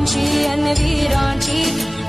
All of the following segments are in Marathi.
योद्ध्यांची अन वीरांची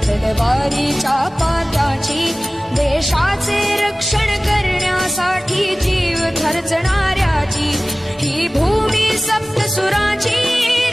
तलवारीच्या पात्याची देशाचे रक्षण करण्यासाठी जीव खर्चणाऱ्याची ही भूमी सप्तसुराची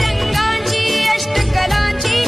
रंगांची अष्टकलांची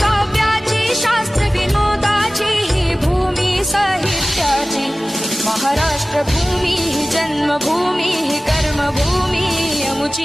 काव्याची शास्त्र विनोदाची ही भूमी साहित्याची. महाराष्ट्र भूमी ही जन्मभूमी